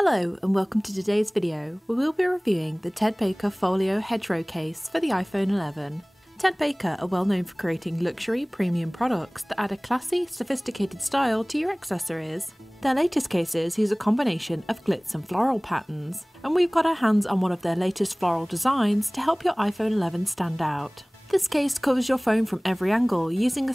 Hello and welcome to today's video where we'll be reviewing the Ted Baker Folio Hedgerow case for the iPhone 11. Ted Baker are well known for creating luxury premium products that add a classy, sophisticated style to your accessories. Their latest cases use a combination of glitz and floral patterns, and we've got our hands on one of their latest floral designs to help your iPhone 11 stand out. This case covers your phone from every angle using a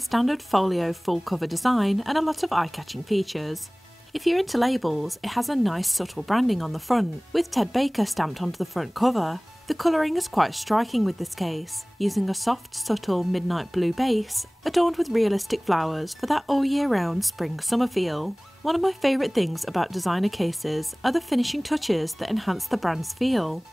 standard folio full cover design and a lot of eye-catching features. If you're into labels, it has a nice subtle branding on the front, with Ted Baker stamped onto the front cover, the colouring is quite striking with this case, using a soft, subtle midnight blue base adorned with realistic flowers for that all year round spring summer feel. One of my favourite things about designer cases are the finishing touches that enhance the brand's feel,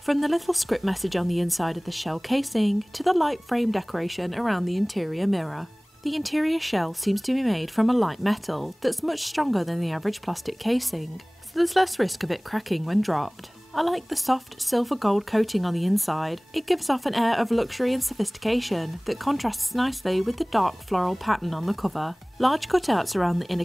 from the little script message on the inside of the shell casing to the light frame decoration around the interior mirror. The interior shell seems to be made from a light metal that's much stronger than the average plastic casing, so there's less risk of it cracking when dropped. I like the soft silver gold coating on the inside. It gives off an air of luxury and sophistication that contrasts nicely with the dark floral pattern on the cover. Large cutouts around the inner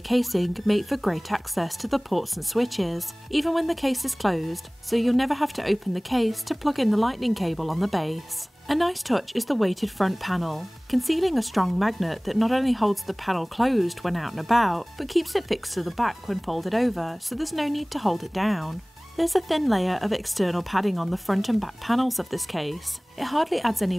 casing make for great access to the ports and switches, even when the case is closed, so you'll never have to open the case to plug in the lightning cable on the base. A nice touch is the weighted front panel, concealing a strong magnet that not only holds the panel closed when out and about, but keeps it fixed to the back when folded over so there's no need to hold it down. There's a thin layer of external padding on the front and back panels of this case. It hardly adds any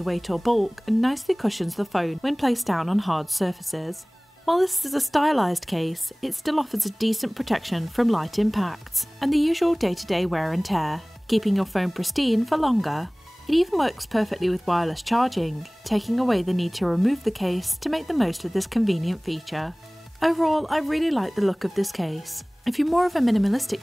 weight or bulk and nicely cushions the phone when placed down on hard surfaces. While this is a stylised case, it still offers a decent protection from light impacts and the usual day-to-day wear and tear, keeping your phone pristine for longer. It even works perfectly with wireless charging, taking away the need to remove the case to make the most of this convenient feature. Overall, I really like the look of this case. If you're more of a minimalistic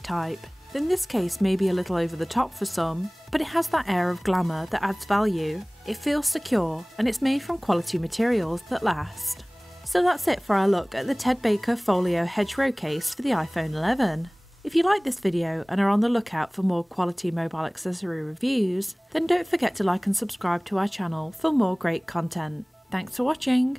type, then this case may be a little over the top for some, but it has that air of glamour that adds value. It feels secure, and it's made from quality materials that last. So that's it for our look at the Ted Baker Folio Hedgerow case for the iPhone 11. If you like this video and are on the lookout for more quality mobile accessory reviews, then don't forget to like and subscribe to our channel for more great content. Thanks for watching!